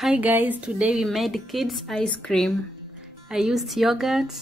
Hi guys, today we made kids ice cream. I used yogurt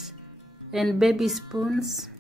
and baby spoons.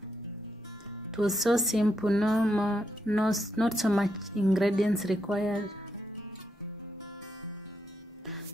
It was so simple, no more, no, not so much ingredients required.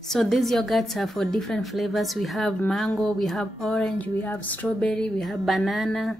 So these yogurts are for different flavors. We have mango, we have orange, we have strawberry, we have banana,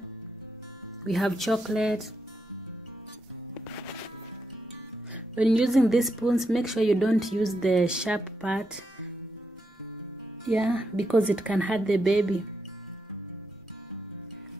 we have chocolate. When using these spoons, make sure you don't use the sharp part. Yeah, because it can hurt the baby.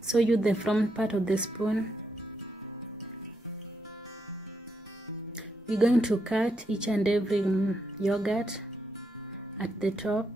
So use the front part of the spoon. We're going to cut each and every yogurt at the top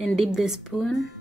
and dip the spoon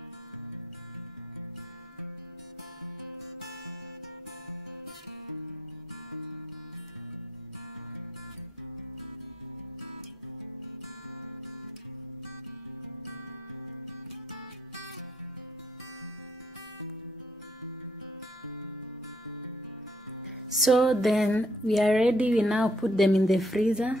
so then we are ready. We now put them in the freezer.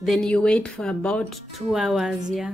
Then you wait for about two hours yeah.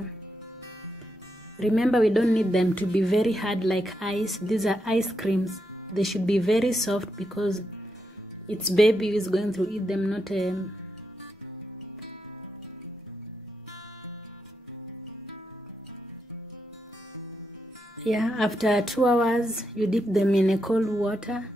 Remember we don't need them to be very hard like ice. These are ice creams. They should be very soft because it's baby who is going to eat them not a yeah after two hours you dip them in a cold water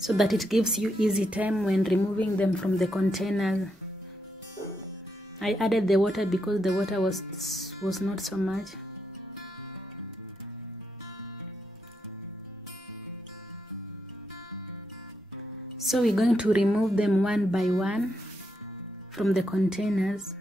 so that it gives you easy time when removing them from the container. I added the water because the water was was not so much. So we're going to remove them one by one from the containers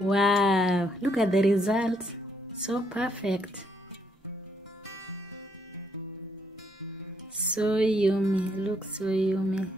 Wow, look at the results. So perfect. So yummy. Looks so yummy.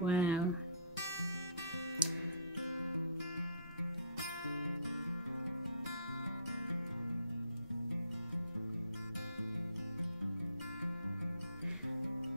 Wow.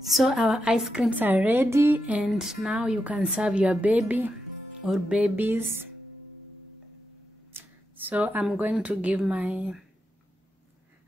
So our ice creams are ready and now you can serve your baby or babies. So I'm going to give my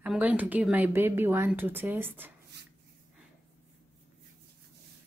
I'm going to give my baby one to taste.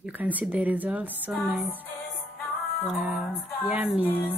You can see the results so nice. Wow, yummy.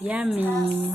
Yummy.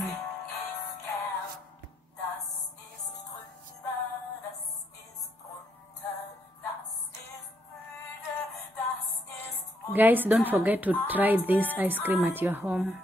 Guys, don't forget to try this ice cream at your home.